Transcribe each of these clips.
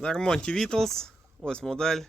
На ремонті Beatles. Ось модель.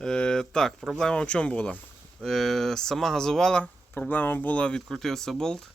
Е, так, проблема в чому була? Е, сама газувала. Проблема була, відкрутився болт.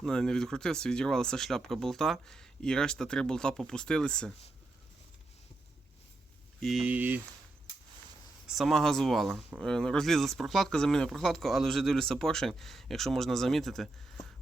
Ну, не відкрутився, відірвалася шляпка болта. І решта три болта попустилися. І сама газувала. Е, розлізлась прокладка, замінив прокладку, але вже дивлюся поршень, якщо можна замітити,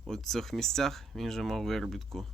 в цих місцях він вже мав виробітку.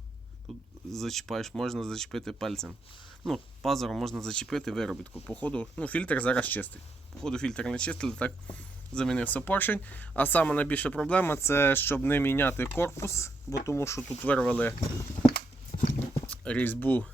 Тут зачіпаєш, можна зачепити пальцем. Ну, пазуром можна зачепити виробітку. Походу, ну, фільтр зараз чистий. Походу, фільтр не чистили, так замінився поршень. А саме найбільша проблема це щоб не міняти корпус, бо тому що тут вирвали різьбу.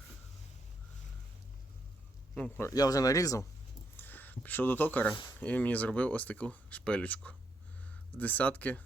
Ну, я вже нарізав. Пішов до токара і мені зробив ось таку шпилючку. З десятки,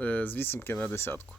е, з вісімки на десятку.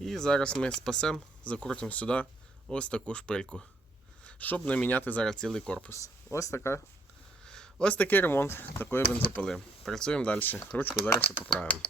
І зараз ми спасемо, закрутимо сюди ось таку шпильку. Щоб не міняти зараз цілий корпус. Ось така. Ось такий ремонт такої бензопили. Працюємо далі. Ручку зараз і поправимо.